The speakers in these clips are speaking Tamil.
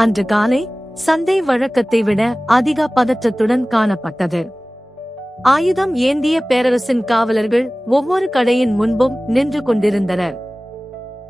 அன்று காலை சந்தை வழக்கத்தை விட அதிக பதற்றத்துடன் காணப்பட்டது. ஆயுதம் ஏந்திய பேரரசின் காவலர்கள் ஒவ்வொரு கடையின் முன்பும் நின்று கொண்டிருந்தனர்.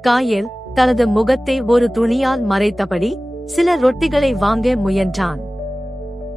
காயல் தனது முகத்தை ஒரு துணியால் மறைத்தபடி சில ரொட்டிகளை வாங்க முயன்றான்.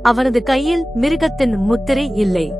அவனது கையில் மிருகத்தின் முத்திரை இல்லை.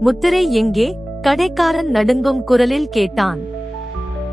முத்திரை எங்கே? கடைக்காரன் நடுங்கும் குரலில் கேட்டான்.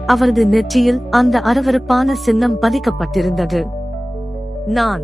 அவரது நெற்றியில் அந்த அருவருப்பான சின்னம் பதிக்கப்பட்டிருந்தது. நான்.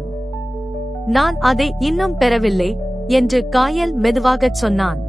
நான் அதை இன்னும் பெறவில்லை என்று காயல் மெதுவாகச் சொன்னான்.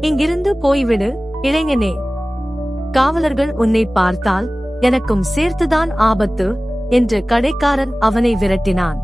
இங்கிருந்து போய்விடு இளைஞனே. காவலர்கள் உன்னை பார்த்தால் எனக்கும் சேர்த்துதான் ஆபத்து என்று கடைக்காரன் அவனை விரட்டினான்.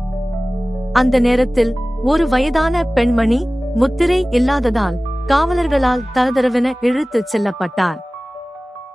அந்த நேரத்தில் ஒரு வயதான பெண்மணி முத்திரை இல்லாததால் காவலர்களால் தரதரவென இழுத்துச் செல்லப்பட்டார்.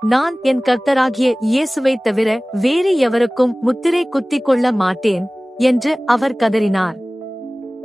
நான் என் கர்த்தராகிய இயேசுவை தவிர வேறு எவருக்கும் முத்திரை குத்திக் கொள்ள மாட்டேன் என்று அவர் கதறினார்.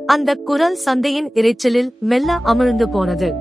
அந்த குரல் சந்தையின் இரைச்சலில் மெல்ல அமிழ்ந்து போனது.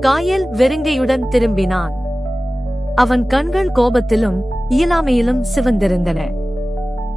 காயல் வெறுங்கையுடன் திரும்பினான். அவன் கண்கள் கோபத்திலும் இயலாமையிலும் சிவந்திருந்தன.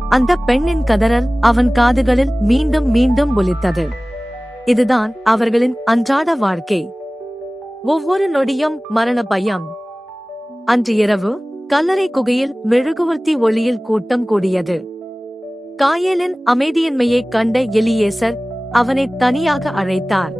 அந்த பெண்ணின் கதறல் அவன் காதுகளில் மீண்டும் மீண்டும் ஒலித்தது. இதுதான் அவர்களின் அன்றாட வாழ்க்கை. ஒவ்வொரு நொடியும் மரண பயம். அன்று இரவு கல்லறை குகையில் மெழுகுவர்த்தி ஒளியில் கூட்டம் கூடியது. காயலின் அமைதியின்மையைக் கண்ட எலியேசர் அவனை தனியாக அழைத்தார்.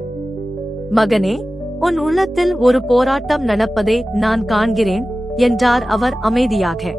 மகனே உன் உள்ளத்தில் ஒரு போராட்டம் நடப்பதை நான் காண்கிறேன் என்றார் அவர் அமைதியாக.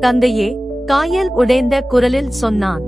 தந்தையே காயல் உடைந்த குரலில் சொன்னான்.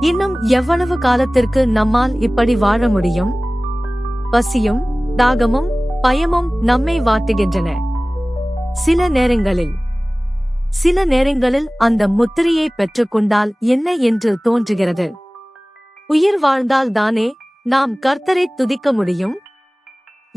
இன்னும் எவ்வளவு காலத்திற்கு நம்மால் இப்படி வாழ முடியும்? பசியும் தாகமும் பயமும் நம்மை வாட்டுகின்றன. சில நேரங்களில் சில நேரங்களில் அந்த முத்திரையை பெற்றுக்கொண்டால் என்ன என்று தோன்றுகிறது? உயிர் வாழ்ந்தால் தானே நாம் கர்த்தரை துதிக்க முடியும்?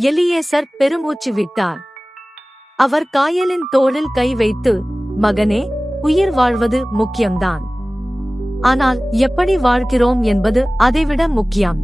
எலியேசர் பெருமூச்சு விட்டார். அவர் காயலின் தோளில் கை வைத்து மகனே உயிர் வாழ்வது முக்கியம்தான். ஆனால் எப்படி வாழ்கிறோம் என்பது அதைவிட முக்கியம்.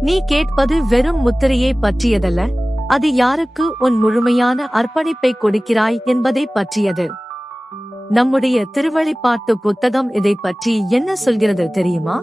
நீ கேட்பது வெறும் முத்திரையை பற்றியதல்ல. அது யாருக்கு உன் முழுமையான அர்ப்பணிப்பை கொடுக்கிறாய் என்பதை பற்றியது. நம்முடைய திருவழிப்பாட்டு புத்தகம் இதை பற்றி என்ன சொல்கிறது தெரியுமா?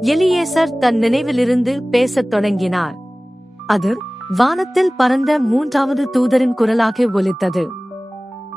எலியேசர் தன் நினைவிலிருந்து பேசத் தொடங்கினார். அது வானத்தில் பறந்த மூன்றாவது தூதரின் குரலாக ஒலித்தது.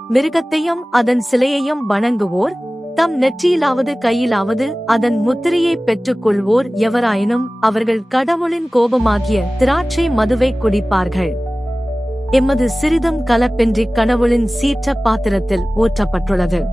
மிருகத்தையும் அதன் சிலையையும் வணங்குவோர் தம் நெற்றியிலாவது கையிலாவது அதன் முத்திரையை பெற்றுக் கொள்வோர் எவராயினும் அவர்கள் கடவுளின் கோபமாகிய திராட்சை மதுவை குடிப்பார்கள். எமது சிறிதும் கலப்பின்றி கடவுளின் சீற்ற பாத்திரத்தில் ஊற்றப்பட்டுள்ளது.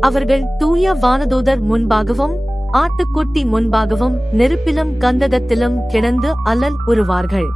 அவர்கள் தூய வானதூதர் முன்பாகவும் ஆட்டுக்குட்டி முன்பாகவும் நெருப்பிலும் கந்தகத்திலும் கிடந்து அல்லல் உருவார்கள்.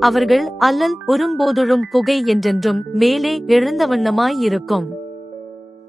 அவர்கள் அல்லல் உரும்போதுழும் புகை என்றென்றும் மேலே எழுந்த வண்ணமாயிருக்கும்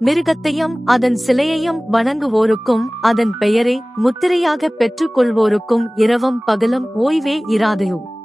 மிருகத்தையும் அதன் சிலையையும் வணங்குவோருக்கும் அதன் பெயரை முத்திரையாக பெற்றுக் கொள்வோருக்கும் இரவும் பகலும் ஓய்வே இராதையும்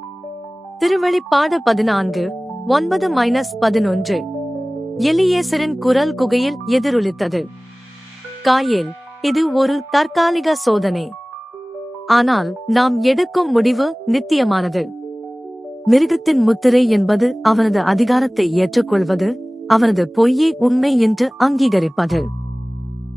திருவெளிப்பாடு பதினான்கு ஒன்பது மைனஸ் பதினொன்று. எலியேசரின் குரல் குகையில் எதிரொலித்தது. காயேல் இது ஒரு தற்காலிக சோதனை. ஆனால் நாம் எடுக்கும் முடிவு நித்தியமானது. மிருகத்தின் முத்திரை என்பது அவனது அதிகாரத்தை ஏற்றுக்கொள்வது அவனது பொய்யை உண்மை என்று அங்கீகரிப்பது.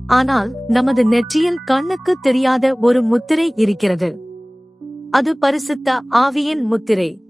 ஆனால் நமது நெற்றியில் கண்ணுக்கு தெரியாத ஒரு முத்திரை இருக்கிறது. அது பரிசுத்த ஆவியின் முத்திரை.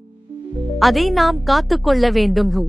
அதை நாம் காத்துக்கொள்ள வேண்டும் ஹூ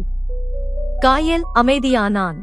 காயல் அமைதியானான்.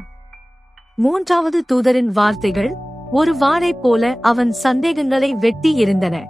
மூன்றாவது தூதரின் வார்த்தைகள் ஒரு வாளை போல அவன் சந்தேகங்களை வெட்டி இருந்தன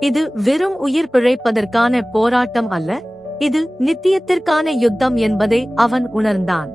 இது வெறும் உயிர் பிழைப்பதற்கான போராட்டம் அல்ல இது நித்தியத்திற்கான யுத்தம் என்பதை அவன் உணர்ந்தான்.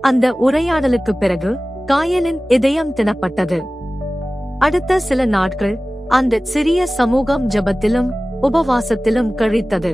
அந்த உரையாடலுக்கு பிறகு காயலின் இதயம் தினப்பட்டது அடுத்த சில நாட்கள் அந்த சிறிய சமூகம் ஜபத்திலும் உபவாசத்திலும் கழித்தது.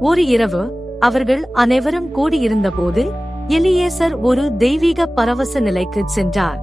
ஒரு இரவு அவர்கள் அனைவரும் கூடியிருந்தபோது எலியேசர் ஒரு தெய்வீக பரவச நிலைக்கு சென்றார்.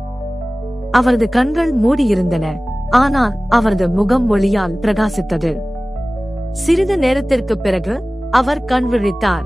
அவரது கண்கள் மூடியிருந்தன. ஆனால் அவரது முகம் ஒளியால் பிரகாசித்தது. சிறிது நேரத்திற்கு பிறகு அவர் கண் விழித்தார்.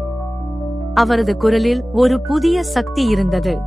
அவரது குரலில் ஒரு புதிய சக்தி இருந்தது.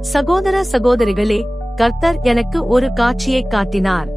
சகோதர சகோதரிகளே கர்த்தர் எனக்கு ஒரு காட்சியை காட்டினார்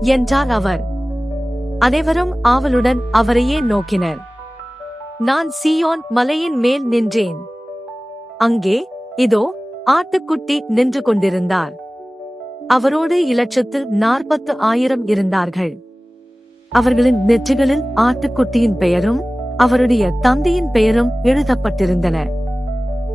என்றார் அவர். அனைவரும் ஆவலுடன் அவரையே நோக்கினர். நான் சியோன் மலையின் மேல் நின்றேன். அங்கே இதோ ஆட்டுக்குட்டி நின்று கொண்டிருந்தார். அவரோடு இலட்சத்து நாற்பத்து ஆயிரம் இருந்தார்கள். அவர்களின் நெற்றிகளில் ஆட்டுக்குட்டியின் பெயரும் அவருடைய தந்தையின் பெயரும் எழுதப்பட்டிருந்தன.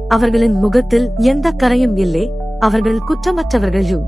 அவர்களின் முகத்தில் எந்த கரையும் இல்லை அவர்கள் குற்றமற்றவர்களு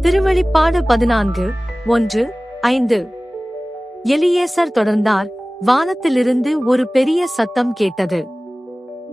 திருவழிப்பாடு பதினான்கு ஒன்று ஐந்து. எலியேசர் தொடர்ந்தார் வானத்திலிருந்து ஒரு பெரிய சத்தம் கேட்டது.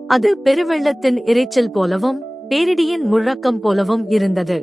அது பெருவெள்ளத்தின் இரைச்சல் போலவும் பேரிடியின் முழக்கம் போலவும் இருந்தது.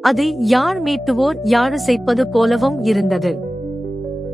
அது யாழ் மீட்டுவோர் யாழ் செய்ப்பது போலவும் இருந்தது.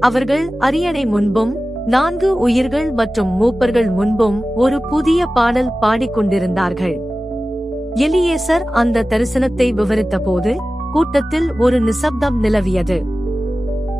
அவர்கள் அரியணை முன்பும் நான்கு உயிர்கள் மற்றும் மூப்பர்கள் முன்பும் ஒரு புதிய பாடல் பாடிக்கொண்டிருந்தார்கள் எலியேசர் அந்த தரிசனத்தை விவரித்த போது கூட்டத்தில் ஒரு நிசப்தம் நிலவியது.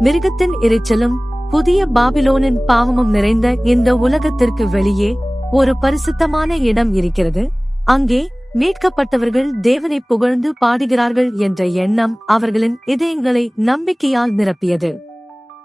மிருகத்தின் எரிச்சலும் புதிய பாபிலோனின் பாவமும் நிறைந்த இந்த உலகத்திற்கு வெளியே ஒரு பரிசுத்தமான இடம் இருக்கிறது. அங்கே மீட்கப்பட்டவர்கள் தேவனை புகழ்ந்து பாடுகிறார்கள் என்ற எண்ணம் அவர்களின் இதயங்களை நம்பிக்கையால் நிரப்பியது.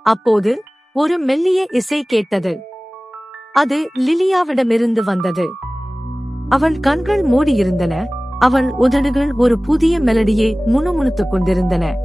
அப்போது ஒரு மெல்லிய இசை கேட்டது. அது லிலியாவிடமிருந்து வந்தது. அவள் கண்கள் மூடியிருந்தன. அவள் உதடுகள் ஒரு புதிய மெலடியை முணுமுணுத்துக் கொண்டிருந்தன.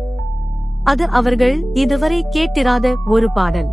அது அவர்கள் இதுவரை கேட்டிராத ஒரு பாடல்.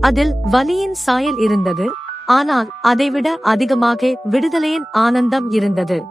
அதில் வலியின் சாயல் இருந்தது ஆனால் அதைவிட அதிகமாக விடுதலையின் ஆனந்தம் இருந்தது.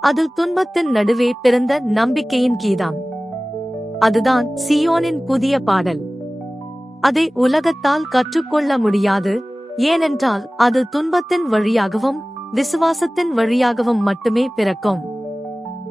அது துன்பத்தின் நடுவே பிறந்த நம்பிக்கையின் கீதம் அதுதான் சியோனின் புதிய பாடல். அதை உலகத்தால் கற்றுக்கொள்ள முடியாது ஏனென்றால் அது துன்பத்தின் வழியாகவும் விசுவாசத்தின் வழியாகவும் மட்டுமே பிறக்கும்.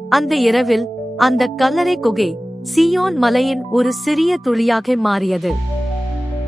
அந்த இரவில் அந்த கல்லறை குகை சியோன் மலையின் ஒரு சிறிய துளியாக மாறியது.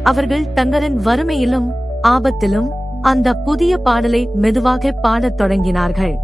அவர்கள் தங்களின் வறுமையிலும் ஆபத்திலும் அந்த புதிய பாடலை மெதுவாக பாடத் தொடங்கினார்கள்.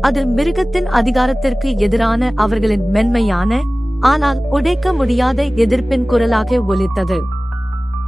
அது மிருகத்தின் அதிகாரத்திற்கு எதிரான அவர்களின் மென்மையான ஆனால் உடைக்க முடியாத எதிர்ப்பின் குரலாக ஒலித்தது.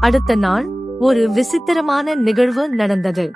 அடுத்த நாள் ஒரு விசித்திரமான நிகழ்வு நடந்தது.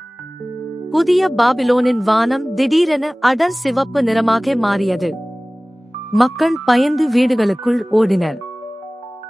புதிய பாபிலோனின் வானம் திடீரென அடர் சிவப்பு நிறமாக மாறியது. மக்கள் பயந்து வீடுகளுக்குள் ஓடினர்.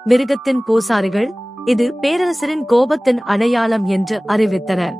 மிருகத்தின் பூசாரிகள் இது பேரரசரின் கோபத்தின் அடையாளம் என்று அறிவித்தனர்.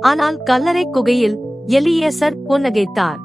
ஆனால் கல்லறை குகையில் எலியேசர் புன்னகைத்தார்.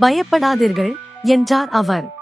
பயப்படாதீர்கள் என்றார் அவர்.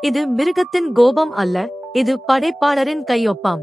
இது மிருகத்தின் கோபம் அல்ல இது படைப்பாளரின் கையொப்பம்.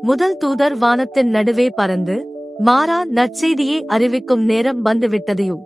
முதல் தூதர் வானத்தின் நடுவே பறந்து மாறா நற்செய்தியை அறிவிக்கும் நேரம் வந்துவிட்டதையும்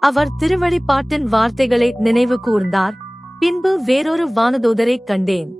அவர் திருவழிப்பாட்டின் வார்த்தைகளை நினைவு கூர்ந்தார். பின்பு வேறொரு வானதூதரை கண்டேன்.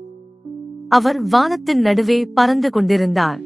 அவர் வானத்தின் நடுவே பறந்து கொண்டிருந்தார்.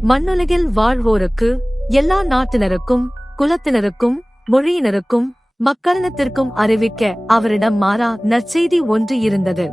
மண்ணுலகில் வாழ்வோருக்கு எல்லா நாட்டினருக்கும் குலத்தினருக்கும் மொழியினருக்கும் மக்களினத்திற்கும் அறிவிக்க அவரிடம் மாறா நற்செய்தி ஒன்று இருந்தது.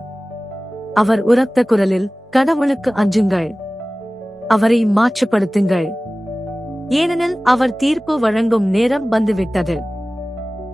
அவர் உரத்த குரலில் கடவுளுக்கு அஞ்சுங்கள். அவரை மாற்றுப்படுத்துங்கள். ஏனெனில் அவர் தீர்ப்பு வழங்கும் நேரம் வந்துவிட்டது.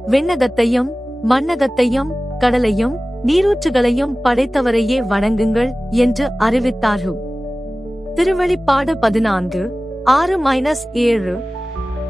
விண்ணகத்தையும் மண்ணகத்தையும் கடலையும் நீரூற்றுகளையும் படைத்தவரையே வணங்குங்கள் என்று அறிவித்தார்கள். திருவழிப்பாடு பதினான்கு ஆறு மைனஸ் ஏழு.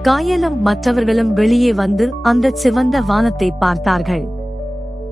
காயலும் மற்றவர்களும் வெளியே வந்து அந்த சிவந்த வானத்தை பார்த்தார்கள்.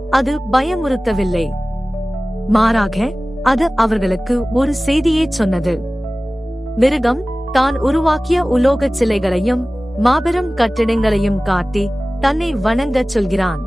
அது பயமுறுத்தவில்லை. மாறாக அது அவர்களுக்கு ஒரு செய்தியை சொன்னது. மிருகம் தான் உருவாக்கிய உலோகச் சிலைகளையும் மாபெரும் கட்டிடங்களையும் காட்டி தன்னை வணங்கச் சொல்கிறான்.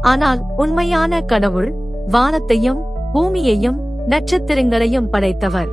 ஆனால் உண்மையான கடவுள் வானத்தையும் பூமியையும் நட்சத்திரங்களையும் படைத்தவர்.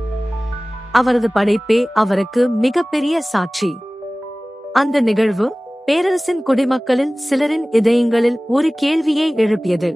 அவரது படைப்பே அவருக்கு மிகப்பெரிய சாட்சி. அந்த நிகழ்வு பேரரசின் குடிமக்களில் சிலரின் இதயங்களில் ஒரு கேள்வியை எழுப்பியது.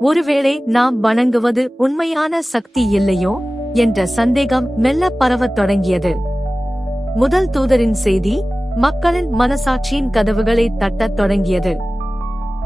ஒருவேளை நாம் வணங்குவது உண்மையான சக்தி இல்லையோ என்ற சந்தேகம் மெல்ல பரவத் தொடங்கியது. முதல் தூதரின் செய்தி மக்களின் மனசாட்சியின் கதவுகளை தட்டத் தொடங்கியது.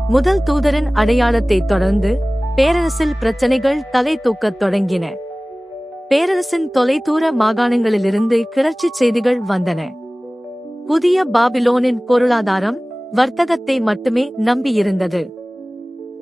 முதல் தூதரின் அடையாளத்தை தொடர்ந்து பேரரசில் பிரச்சனைகள் தலை தூக்கத் தொடங்கின. பேரரசின் தொலைதூர மாகாணங்களிலிருந்து கிளர்ச்சி செய்திகள் வந்தன. புதிய பாபிலோனின் பொருளாதாரம் வர்த்தகத்தை மட்டுமே நம்பியிருந்தது.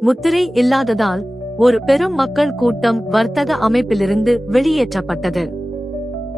முத்திரை இல்லாததால் ஒரு பெரும் மக்கள் கூட்டம் வர்த்தக அமைப்பிலிருந்து வெளியேற்றப்பட்டது.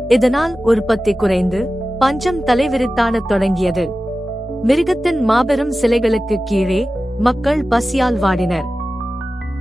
இதனால் உற்பத்தி குறைந்து பஞ்சம் தலைவிரித்தான தொடங்கியது. மிருகத்தின் மாபெரும் சிலைகளுக்கு கீழே மக்கள் பசியால் வாடினர்.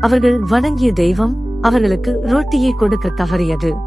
அவர்கள் வணங்கிய தெய்வம் அவர்களுக்கு ரொட்டியை கொடுக்க தவறியது.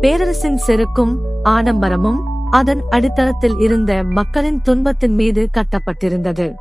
பேரரசின் செருக்கும் ஆடம்பரமும் அதன் அடித்தளத்தில் இருந்த மக்களின் துன்பத்தின் மீது கட்டப்பட்டிருந்தது.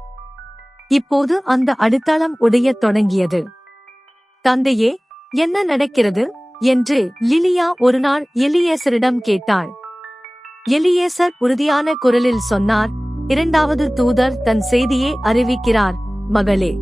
இப்போது அந்த அடித்தளம் உடையத் தொடங்கியது. தந்தையே என்ன நடக்கிறது? என்று லிலியா ஒருநாள் எலியேசரிடம் கேட்டாள். எலியேசர் உறுதியான குரலில் சொன்னார் இரண்டாவது தூதர் தன் செய்தியை அறிவிக்கிறார் மகளே.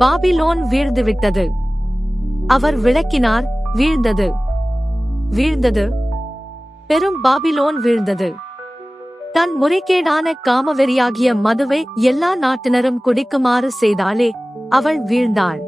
பாபிலோன் வீழ்ந்து விட்டது அவர் விளக்கினார் வீழ்ந்தது. வீழ்ந்தது. பெரும் பாபிலோன் வீழ்ந்தது. தன் முறைகேடான காமவெறியாகிய மதுவை எல்லா நாட்டினரும் குடிக்குமாறு செய்தாலே அவள் வீழ்ந்தாள்.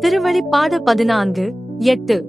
திருவழிப்பாடு பதினான்கு எட்டு.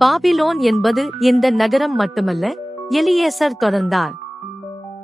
பாபிலோன் என்பது இந்த நகரம் மட்டுமல்ல எலியேசர் தொடர்ந்தார்.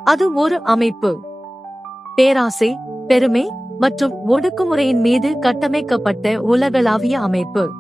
அது ஒரு அமைப்பு. பேராசை பெருமை மற்றும் ஒடுக்குமுறையின் மீது கட்டமைக்கப்பட்ட உலகளாவிய அமைப்பு.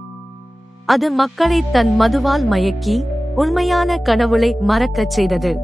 அது மக்களை தன் மதுவால் மயக்கி உண்மையான கடவுளை மறக்கச் செய்தது.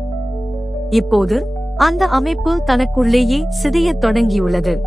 இப்போது அந்த அமைப்பு தனக்குள்ளேயே சிதைய தொடங்கியுள்ளது.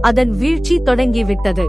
அதன் வீழ்ச்சி தொடங்கிவிட்டது.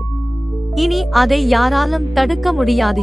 இனி அதை யாராலும் தடுக்க முடியாது.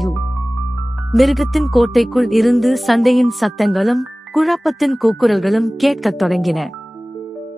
மிருகத்தின் கோட்டைக்குள் இருந்து சண்டையின் சத்தங்களும் குழப்பத்தின் கூக்குரல்களும் கேட்கத் தொடங்கின.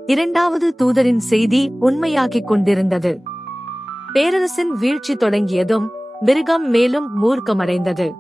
இரண்டாவது தூதரின் செய்தி உண்மையாகிக் கொண்டிருந்தது. பேரரசின் வீழ்ச்சி தொடங்கியதும் மிருகம் மேலும் மூர்க்கமடைந்தது.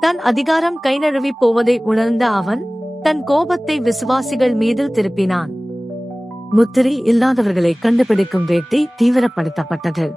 தன் அதிகாரம் கைநழுவி போவதை உணர்ந்த அவன் தன் கோபத்தை விசுவாசிகள் மீது திருப்பினான். முத்திரை இல்லாதவர்களை கண்டுபிடிக்கும் வேட்டை தீவிரப்படுத்தப்பட்டது.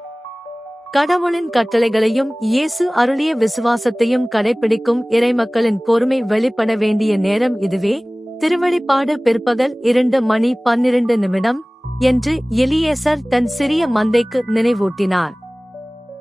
கடவுளின் கட்டளைகளையும் இயேசு அருளிய விசுவாசத்தையும் கடைபிடிக்கும் இறைமக்களின் பொறுமை வெளிப்பட வேண்டிய நேரம் இதுவே. திருவழிப்பாடு பிற்பகல் இரண்டு மணி பன்னிரண்டு நிமிடம் என்று எலியேசர் தன் சிறிய மந்தைக்கு நினைவூட்டினார்.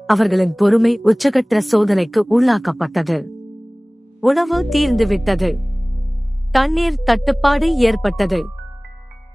அவர்களின் பொறுமை உச்சகற்ற சோதனைக்கு உள்ளாக்கப்பட்டது. உணவு தீர்ந்துவிட்டது. தண்ணீர் தட்டுப்பாடு ஏற்பட்டது.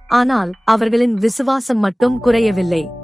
ஆனால் அவர்களின் விசுவாசம் மட்டும் குறையவில்லை.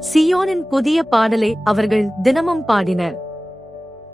சியோனின் புதிய பாடலை அவர்கள் தினமும் பாடினர்.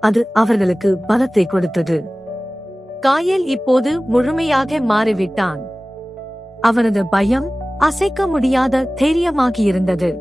அது அவர்களுக்கு பலத்தை கொடுத்தது. காயல் இப்போது முழுமையாக மாறிவிட்டான். அவனது பயம் அசைக்க முடியாத தைரியமாகியிருந்தது.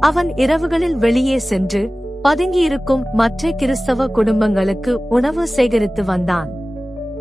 அவன் இரவுகளில் வெளியே சென்று பதுங்கியிருக்கும் மற்ற கிறிஸ்தவ குடும்பங்களுக்கு உணவு சேகரித்து வந்தான்.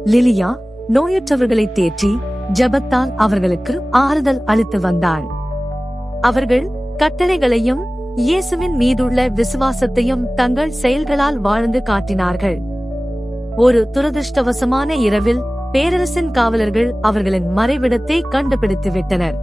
லிலியா நோயுற்றவர்களை தேற்றி ஜெபத்தால் அவர்களுக்கு ஆறுதல் அளித்து வந்தாள். அவர்கள் கட்டளைகளையும் இயேசுவின் மீதுள்ள விசுவாசத்தையும் தங்கள் செயல்களால் வாழ்ந்து காட்டினார்கள். ஒரு துரதிருஷ்டவசமான இரவில் பேரரசின் காவலர்கள் அவர்களின் மறைவிடத்தை கண்டுபிடித்து விட்டனர்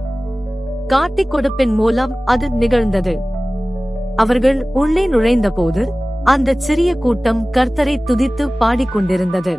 காட்டிக் கொடுப்பின் மூலம் அது நிகழ்ந்தது. அவர்கள் உள்ளே நுழைந்தபோது அந்த சிறிய கூட்டம் கர்த்தரை துதித்து பாடிக்கொண்டிருந்தது.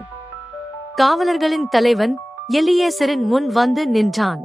காவலர்களின் தலைவன் எலியேசரின் முன் வந்து நின்றான்.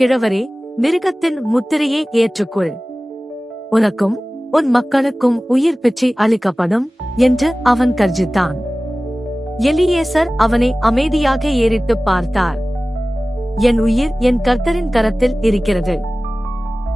கிழவரே மிருகத்தின் முத்திரையை ஏற்றுக்கொள். உனக்கும் உன் மக்களுக்கும் உயிர் பிச்சை அளிக்கப்படும் என்று அவன் கர்ஜித்தான். எலியேசர் அவனை அமைதியாக ஏறிட்டு பார்த்தார். என் உயிர் என் கர்த்தரின் கரத்தில் இருக்கிறது.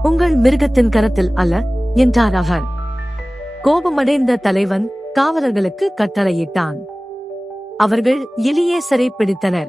உங்கள் மிருகத்தின் கரத்தில் அல்ல என்றார் அவர் கோபமடைந்த தலைவன் காவலர்களுக்கு கட்டளையிட்டான். அவர்கள் எலியேசரை பிடித்தனர்.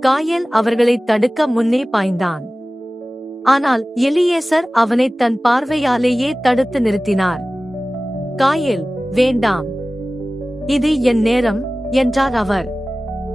காயல் அவர்களை தடுக்க முன்னே பாய்ந்தான். ஆனால் எலியேசர் அவனை தன் பார்வையாலேயே தடுத்து நிறுத்தினார். காயல் வேண்டாம். இது என் நேரம் என்றார் அவர்.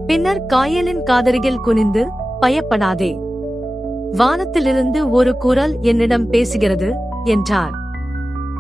பின்னர் காயலின் காதருகில் குனிந்து பயப்படாதே. வானத்திலிருந்து ஒரு குரல் என்னிடம் பேசுகிறது என்றார்.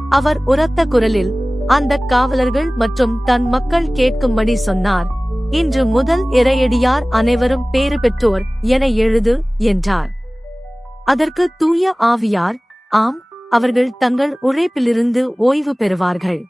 அவர் உரத்த குரலில் அந்த காவலர்கள் மற்றும் தன் மக்கள் கேட்கும்படி சொன்னார். இன்று முதல் இறையடியார் அனைவரும் பேறு பெற்றோர் என எழுது என்றார். அதற்கு தூய ஆவியார் ஆம் அவர்கள் தங்கள் உழைப்பிலிருந்து ஓய்வு பெறுவார்கள்.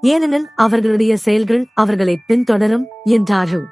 ஏனெனில் அவர்களுடைய செயல்கள் அவர்களை பின்தொடரும் என்றார்கள்.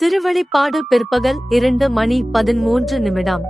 திருவழிப்பாடு பிற்பகல் இரண்டு மணி பதிமூன்று நிமிடம்.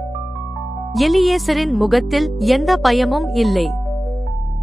எலியேசரின் முகத்தில் எந்த பயமும் இல்லை.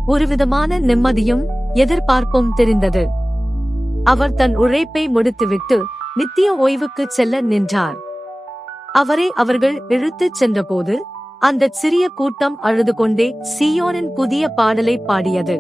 ஒருவிதமான நிம்மதியும் எதிர்பார்ப்பும் தெரிந்தது. அவர் தன் உழைப்பை முடித்துவிட்டு நித்திய ஓய்வுக்கு செல்ல நின்றார். அவரை அவர்கள் இழுத்துச் சென்றபோது அந்த சிறிய கூட்டம் அழுது கொண்டே சியோனின் புதிய பாடலை பாடியது.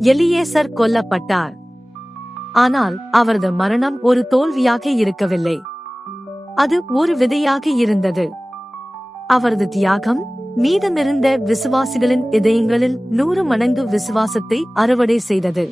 எலியேசர் கொல்லப்பட்டார். ஆனால் அவரது மரணம் ஒரு தோல்வியாக இருக்கவில்லை. அது ஒரு விதையாக இருந்தது. அவரது தியாகம் மீதமிருந்த விசுவாசிகளின் இதயங்களில் நூறு மடங்கு விசுவாசத்தை அறுவடை செய்தது.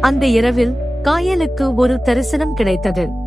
அந்த இரவில் காயலுக்கு ஒரு தரிசனம் கிடைத்தது.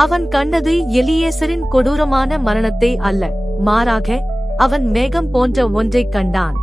அவன் கண்டது எலியேசரின் கொடூரமான மரணத்தை அல்ல. மாறாக அவன் மேகம் போன்ற ஒன்றைக் கண்டான்.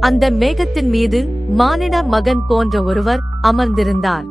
அந்த மேகத்தின் மீது மானிட மகன் போன்ற ஒருவர் அமர்ந்திருந்தார்.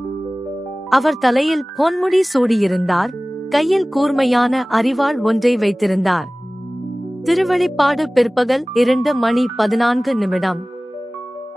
அவர் தலையில் பொன்முடி சூடியிருந்தார் கையில் கூர்மையான அறிவாள் ஒன்றை வைத்திருந்தார். திருவெளிப்பாடு பிற்பகல் இரண்டு மணி பதினான்கு நிமிடம்.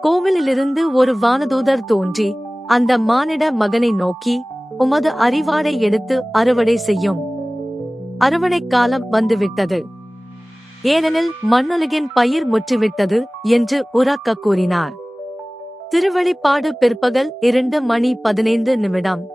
கோவிலிலிருந்து ஒரு வானதூதர் தோன்றி அந்த மானிட மகனை நோக்கி உமது அறிவாடை எடுத்து அறுவடை செய்யும். அறுவடை காலம் வந்துவிட்டது. ஏனெனில் மண்ணுலகின் பயிர் முற்றிவிட்டது என்று உறக்க கூறினார். திருவெளிப்பாடு பிற்பகல் இரண்டு மணி பதினைந்து நிமிடம்.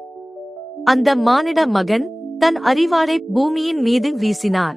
அந்த மானிட மகன் தன் அறிவாரை பூமியின் மீது வீசினார்.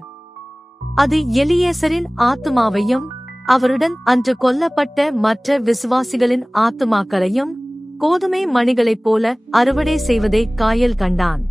அது எலியேசரின் ஆத்துமாவையும் அவருடன் அன்று கொல்லப்பட்ட மற்ற விசுவாசிகளின் ஆத்துமாக்களையும் கோதுமை மணிகளைப் போல அறுவடை செய்வதை காயல் கண்டான்.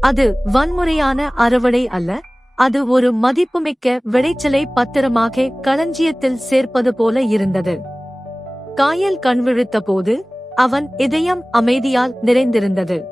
அது வன்முறையான அறுவடை அல்ல அது ஒரு மதிப்புமிக்க விளைச்சலை பத்திரமாக களஞ்சியத்தில் சேர்ப்பது போல இருந்தது. காயல் கண்விழித்த போது அவன் இதயம் அமைதியால் நிறைந்திருந்தது.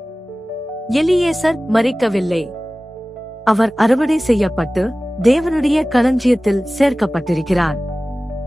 எலியேசர் மறிக்கவில்லை. அவர் அறுவடை செய்யப்பட்டு தேவனுடைய களஞ்சியத்தில் சேர்க்கப்பட்டிருக்கிறார்.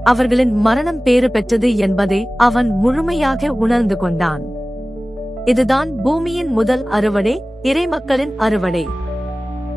அவர்களின் மரணம் பேறு பெற்றது என்பதை அவன் முழுமையாக உணர்ந்து கொண்டான். இதுதான் பூமியின் முதல் அறுவடை இறைமக்களின் அறுவடை.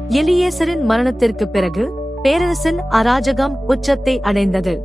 எலியேசரின் மரணத்திற்கு பிறகு பேரரசின் அராஜகம் உச்சத்தை அடைந்தது.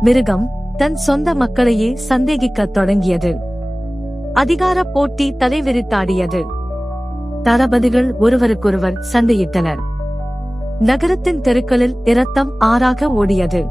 மிருகம் தன் சொந்த மக்களையே சந்தேகிக்கத் தொடங்கியது. அதிகார போட்டி தலைவிரித்தாடியது. தளபதிகள் ஒருவருக்கொருவர் சண்டையிட்டனர். நகரத்தின் தெருக்களில் இரத்தம் ஆறாக ஓடியது.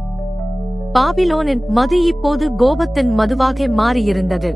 பாபிலோனின் மது இப்போது கோபத்தின் மதுவாக மாறியிருந்தது.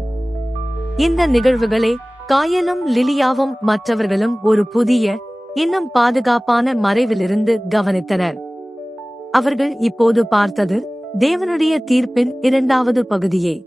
இந்த நிகழ்வுகளே காயலும் லிலியாவும் மற்றவர்களும் ஒரு புதிய இன்னும் பாதுகாப்பான மறைவிலிருந்து கவனித்தனர். அவர்கள் இப்போது பார்த்தது தேவனுடைய தீர்ப்பின் இரண்டாவது பகுதியே.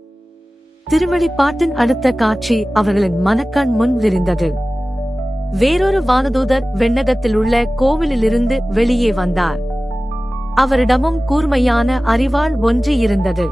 திருவழிப்பாட்டின் அடுத்த காட்சி அவர்களின் மனக்கண் முன் விரிந்தது. வேறொரு வானதூதர் வெண்ணகத்தில் உள்ள கோவிலிலிருந்து வெளியே வந்தார். அவரிடமும் கூர்மையான அறிவாள் ஒன்று இருந்தது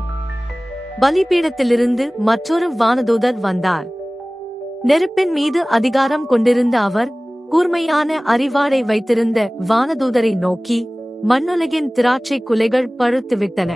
பலிபீடத்திலிருந்து மற்றொரு வானதூதர் வந்தார். நெருப்பின் மீது அதிகாரம் கொண்டிருந்த அவர் கூர்மையான அறிவாளை வைத்திருந்த வானதூதரை நோக்கி மண்ணுலகின் திராட்சை குலைகள் பழுத்துவிட்டன.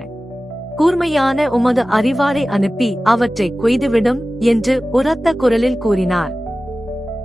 கூர்மையான உமது அறிவாளை அனுப்பி அவற்றை கொய்துவிடும் என்று உரத்த குரலில் கூறினார்.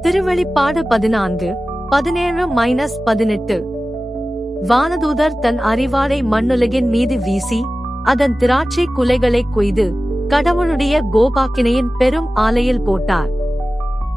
திருவெளிப்பாடு பதினான்கு பதினேழு மைனஸ் பதினெட்டு. வானதூதர் தன் அறிவாளை மண்ணுலகின் மீது வீசி அதன் திராட்சை குலைகளை கொய்து கடவுளுடைய கோபாக்கினையின் பெரும் ஆலையில் போட்டார்.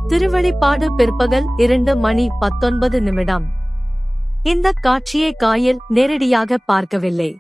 திருவெளிப்பாடு பிற்பகல் இரண்டு மணி பத்தொன்பது நிமிடம். இந்த காட்சியை காயல் நேரடியாக பார்க்கவில்லை.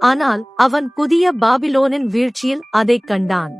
ஆனால் அவன் புதிய பாபிலோனின் வீழ்ச்சியில் அதைக் கண்டான்.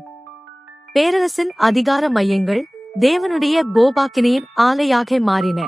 பேரரசின் அதிகார மையங்கள் தேவனுடைய கோபாக்கினியின் ஆலையாக மாறின.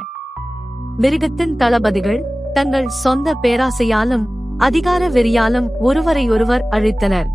மிருகத்தின் தளபதிகள் தங்கள் சொந்த பேராசையாலும் அதிகார வெறியாலும் ஒருவரையொருவர் அழித்தனர்.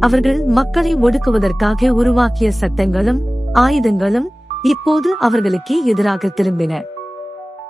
அவர்கள் மக்களை ஒடுக்குவதற்காக உருவாக்கிய சட்டங்களும் ஆயுதங்களும் இப்போது அவர்களுக்கு எதிராக திரும்பின.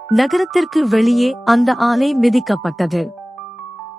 நகரத்திற்கு வெளியே அந்த ஆலை மிதிக்கப்பட்டது.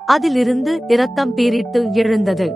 அதிலிருந்து இரத்தம் பீரிட்டு எழுந்தது.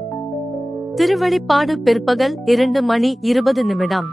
திருவழிப்பாடு பிற்பகல் இரண்டு மணி இருபது நிமிடம்.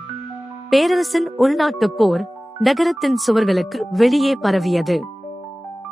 பேரரசின் உள்நாட்டுப் போர் நகரத்தின் சுவர்களுக்கு வெளியே பரவியது.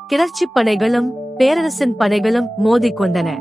கிளர்ச்சி படைகளும் பேரரசின் படைகளும் மோதிக்கொண்டன.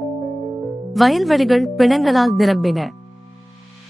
வயல்வெளிகள் பிணங்களால் நிரம்பின.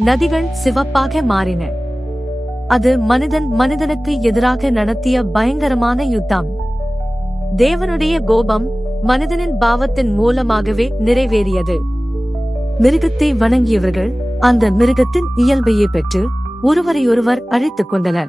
நதிகள் சிவப்பாக மாறின. அது மனிதன் மனிதனுக்கு எதிராக நடத்திய பயங்கரமான யுத்தம். தேவனுடைய கோபம் மனிதனின் பாவத்தின் மூலமாகவே நிறைவேறியது. மிருகத்தை வணங்கியவர்கள் அந்த மிருகத்தின் இயல்பையே பெற்று ஒருவரையொருவர் அழைத்துக் கொண்டனர்.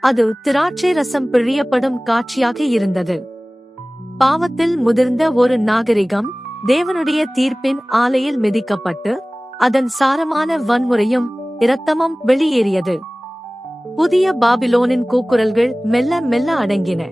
அது திராட்சை ரசம் பிழியப்படும் காட்சியாக இருந்தது. பாவத்தில் முதிர்ந்த ஒரு நாகரிகம் தேவனுடைய தீர்ப்பின் ஆலையில் மிதிக்கப்பட்டு அதன் சாரமான வன்முறையும் இரத்தமும் வெளியேறியது. புதிய பாபிலோனின் கூக்குரல்கள் மெல்ல மெல்ல அடங்கின.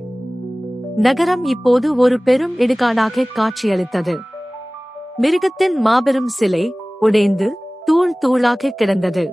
நகரம் இப்போது ஒரு பெரும் இடுகாடாக காட்சியளித்தது. மிருகத்தின் மாபெரும் சிலை உடைந்து தூள் தூளாக கிடந்தது.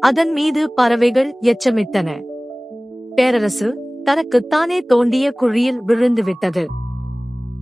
அதன் மீது பறவைகள் எச்சமிட்டன. பேரரசு தனக்குத்தானே தோண்டிய குழியில் விழுந்து விட்டது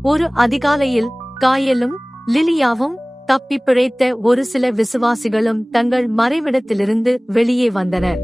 ஒரு அதிகாலையில் காயலும் லிலியாவும் தப்பி பிழைத்த ஒரு சில விசுவாசிகளும் தங்கள் மறைவிடத்திலிருந்து வெளியே வந்தனர்.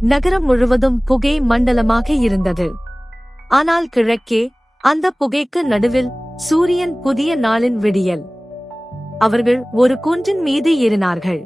நகரம் முழுவதும் புகை மண்டலமாக இருந்தது. ஆனால் கிழக்கே அந்த புகைக்கு நடுவில் சூரியன் புதிய நாளின் விடியல். அவர்கள் ஒரு குன்றின் மீது ஏறினார்கள்.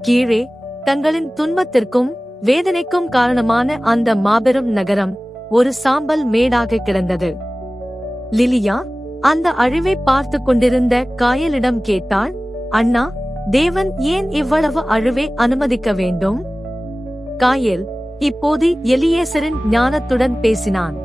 கீழே தங்களின் துன்பத்திற்கும் வேதனைக்கும் காரணமான அந்த மாபெரும் நகரம் ஒரு சாம்பல் மேடாக கிடந்தது. லிலியா அந்த அழிவை பார்த்து கொண்டிருந்த காயலிடம் கேட்டாள் அண்ணா தேவன் ஏன் இவ்வளவு அழிவை அனுமதிக்க வேண்டும்? காயல் இப்போது எலியேசரின் ஞானத்துடன் பேசினான்.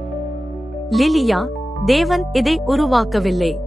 லிலியா தேவன் இதை உருவாக்கவில்லை.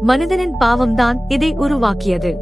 மனிதனின் பாவம்தான் இதை உருவாக்கியது.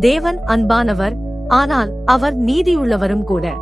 தேவன் அன்பானவர் ஆனால் அவர் நீதியுள்ளவரும் கூட.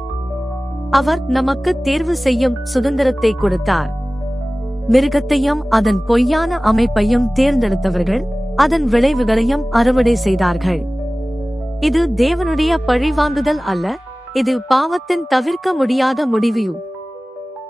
அவர் நமக்கு தேர்வு செய்யும் சுதந்திரத்தை கொடுத்தார். மிருகத்தையும் அதன் பொய்யான அமைப்பையும் தேர்ந்தெடுத்தவர்கள் அதன் விளைவுகளையும் அறுவடை செய்தார்கள். இது தேவனுடைய பழிவாங்குதல் அல்ல இது பாவத்தின் தவிர்க்க முடியாத முடிவு.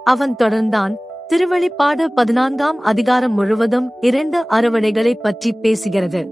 அவன் தொடர்ந்தான் திருவழிப்பாடு பதினான்காம் அதிகாரம் முழுவதும் இரண்டு அறுவடைகளை பற்றி பேசுகிறது.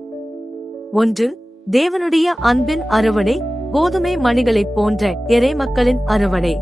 ஒன்று தேவனுடைய அன்பின் அறுவடை கோதுமை மணிகளைப் போன்ற இறைமக்களின் அறுவடை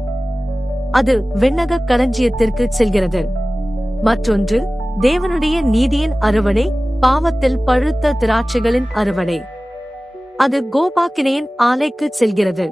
அது விண்ணக களஞ்சியத்திற்கு செல்கிறது. மற்றொன்று தேவனுடைய நீதியின் அறுவடை பாவத்தில் பழுத்த திராட்சைகளின் அறுவடை அது கோபாக்கினையின் ஆலைக்கு செல்கிறது.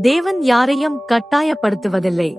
தேவன் யாரையும் கட்டாயப்படுத்துவதில்லை.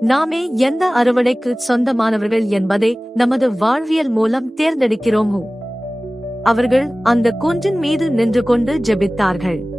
நாமே எந்த அறுவடைக்கு சொந்தமானவர்கள் என்பதை நமது வாழ்வியல் மூலம் தேர்ந்தெடுக்கிறோமோ? அவர்கள் அந்த குன்றின் மீது நின்று கொண்டு ஜெபித்தார்கள்.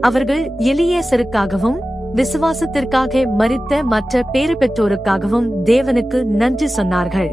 அவர்கள் எலியேசருக்காகவும் விசுவாசத்திற்காக மறித்த மற்ற பேறு பெற்றோருக்காகவும் தேவனுக்கு நன்றி சொன்னார்கள்.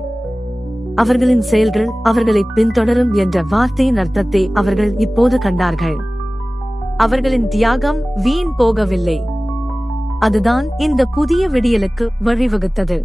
அவர்களின் செயல்கள் அவர்களை பின்தொடரும் என்ற வார்த்தையின் அர்த்தத்தை அவர்கள் இப்போது கண்டார்கள். அவர்களின் தியாகம் வீண் போகவில்லை. அதுதான் இந்த புதிய விடியலுக்கு வழிவகுத்தது.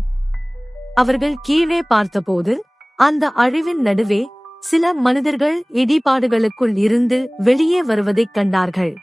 அவர்கள் கீழே பார்த்தபோது அந்த அழிவின் நடுவே சில மனிதர்கள் இடிபாடுகளுக்குள் இருந்து வெளியே வருவதைக் கண்டார்கள்.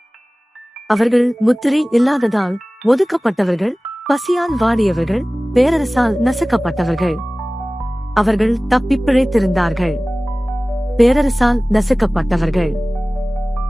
அவர்கள் முத்திரை இல்லாததால் ஒதுக்கப்பட்டவர்கள் பசியால் வாடியவர்கள் பேரரசால் நசுக்கப்பட்டவர்கள். அவர்கள் தப்பிப் பிழைத்திருந்தார்கள். பேரரசால் நசுக்கப்பட்டவர்கள்.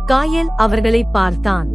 காயல் அவர்களை பார்த்தான்.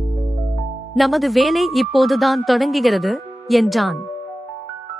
நமது வேலை இப்போதுதான் தொடங்குகிறது என்றான்.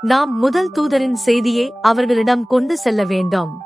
நாம் முதல் தூதரின் செய்தியை அவர்களிடம் கொண்டு செல்ல வேண்டும்.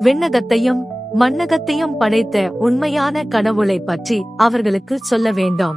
விண்ணகத்தையும் மண்ணகத்தையும் படைத்த உண்மையான கடவுளை பற்றி அவர்களுக்கு சொல்ல வேண்டும்.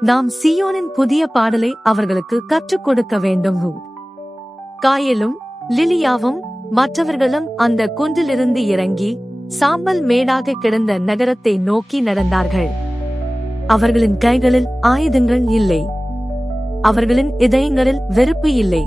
நாம் சியோனின் புதிய பாடலை அவர்களுக்கு கற்றுக் கொடுக்க வேண்டும். காயலும் லிலியாவும் மற்றவர்களும் அந்த குன்றிலிருந்து இறங்கி சாம்பல் மேடாக கிடந்த நகரத்தை நோக்கி நடந்தார்கள். அவர்களின் கைகளில் ஆயுதங்கள் இல்லை. அவர்களின் இதயங்களில் வெறுப்பு இல்லை.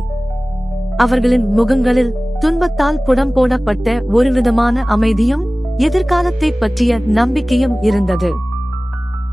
அவர்களின் முகங்களில் துன்பத்தால் புடம் போடப்பட்ட ஒருவிதமான அமைதியும் எதிர்காலத்தை பற்றிய நம்பிக்கையும் இருந்தது.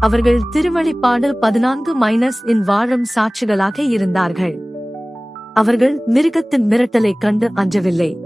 அவர்கள் திருவழிப்பாடு பதினான்கு மைனஸ் இன் வாழும் சாட்சிகளாக இருந்தார்கள். அவர்கள் மிருகத்தின் மிரட்டலை கண்டு அஞ்சவில்லை.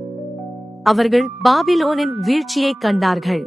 அவர்கள் பாபிலோனின் வீழ்ச்சியை கண்டார்கள்.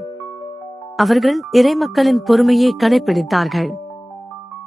அவர்கள் இறைமக்களின் பொறுமையை கடைபிடித்தார்கள்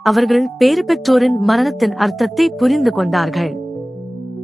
அவர்கள் பேறு பெற்றோரின் மரணத்தின் அர்த்தத்தை புரிந்து கொண்டார்கள்.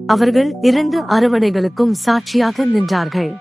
அவர்கள் இரண்டு அறுவடைகளுக்கும் சாட்சியாக நின்றார்கள்.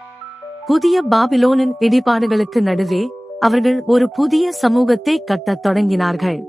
புதிய பாபிலோனின் இடிபாடுகளுக்கு நடுவே அவர்கள் ஒரு புதிய சமூகத்தை கட்டத் தொடங்கினார்கள்.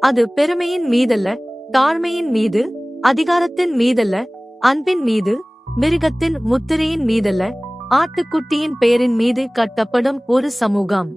அது பெருமையின் மீதல்ல தாழ்மையின் மீது அதிகாரத்தின் மீதல்ல அன்பின் மீது மிருகத்தின் முத்திரையின் மீதல்ல ஆட்டுக்குட்டியின் பெயரின் மீது கட்டப்படும் ஒரு சமூகம்.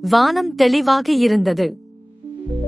வானம் தெளிவாக இருந்தது.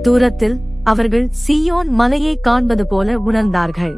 தூரத்தில் அவர்கள் சியோன் மலையை காண்பது போல உணர்ந்தார்கள்.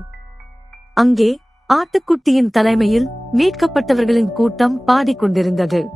அங்கே ஆட்டுக்குட்டியின் தலைமையில் மீட்கப்பட்டவர்களின் கூட்டம் பாடிக்கொண்டிருந்தது.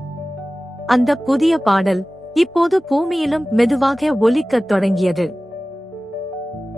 அந்த புதிய பாடல் இப்போது பூமியிலும் மெதுவாக ஒலிக்கத் தொடங்கியது.